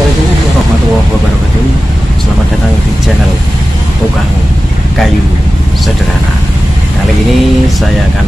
Assalamualaikum warahmatullahi wabarakatuh. Selamat datang di channel Tukang Kayu Sederhana. Kali ini saya akan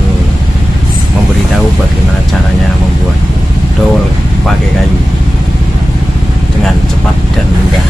memberitahu bagaimana caranya membuat dol pakai kayu dengan cepat dan mudah.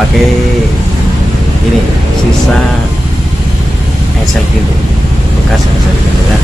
Pakai ini sisa engsel pintu bekas engsel pintu ya.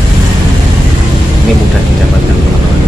Ini mudah didapatkan teman-teman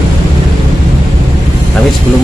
tapi sebelum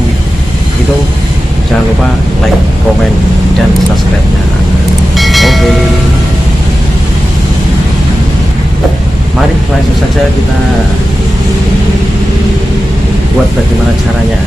itu jangan lupa like, komen, dan subscribe nya oke. Mari langsung saja kita buat bagaimana caranya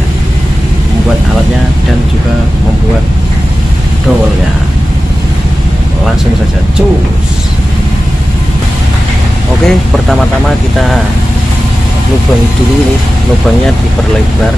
membuat alatnya dan juga membuat dowelnya langsung saja cus. Oke pertama-tama kita lubang dulu ini. Lubangnya diperlebar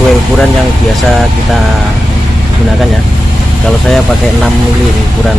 sesuai ukuran yang biasa kita gunakan ya. Kalau saya pakai 6 mili ukuran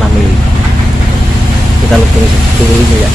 6 mili. Kita lubang dulu ini ya.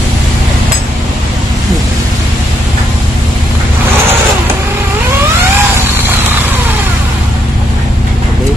Oke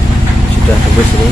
sudah tembus ini.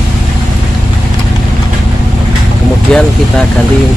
Kemudian kita ganti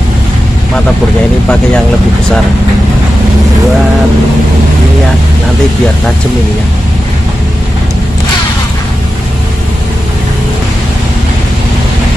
mata bornya ini pakai yang lebih besar. Buat ya nanti biar tajam ininya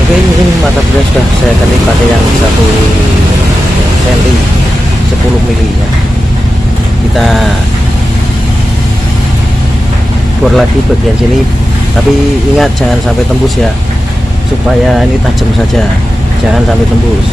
oke ini mata bornya sudah saya ganti pakai yang satu senti 10 mili ya. Kita bor lagi bagian sini tapi ingat jangan sampai tembus ya supaya ini tajam saja. Jangan sampai tembus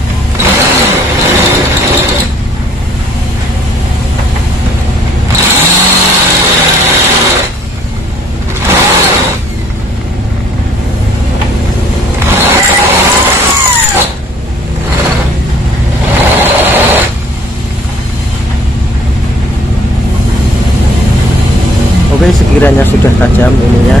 Oke sekiranya sudah tajam ininya.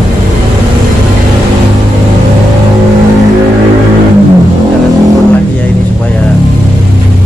Jangan ukur lagi ya ini supaya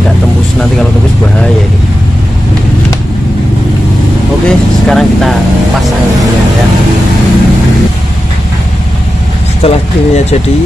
nggak tembus. Nanti kalau tembus bahaya ini. Oke sekarang kita pasang ininya ya. Setelah ininya jadi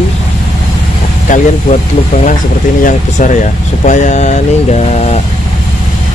kalian buat lubang lah seperti ini yang besar ya. Supaya ini enggak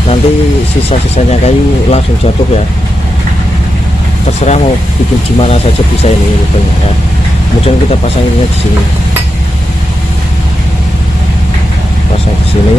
nanti sisa-sisanya kayu langsung jatuh ya terserah mau bikin di mana saja bisa ini lubangnya ya. kemudian kita pasang ininya di sini. Pasang di sini.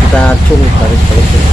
Kita cum tarik balik sini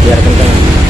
biar kencang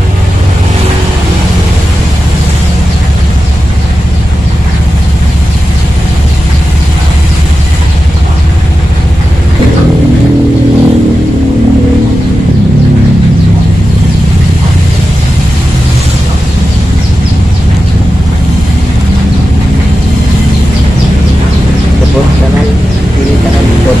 tebus kanan kiri kanan tebus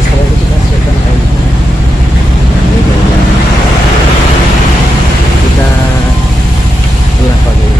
setelah itu kita siapkan air ini baunya kita belah pakai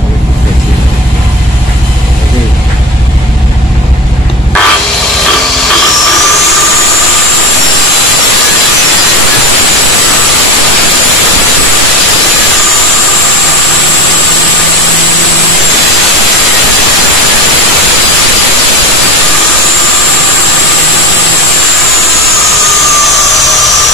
kulit besi oke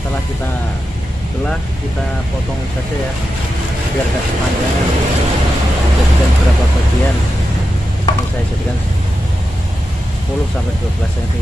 setelah kita belah kita potong saja ya biar gak sepanjangan jadikan berapa bagian? Ini saya jadikan 10 sampai 12 cm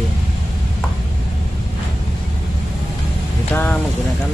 kita menggunakan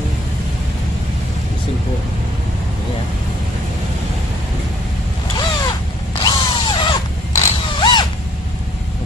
ini ya.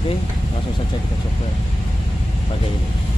Oke langsung saja kita coba pakai ini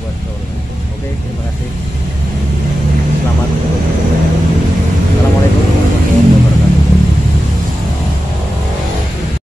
buat Oke, terima kasih. Selamat menikmati.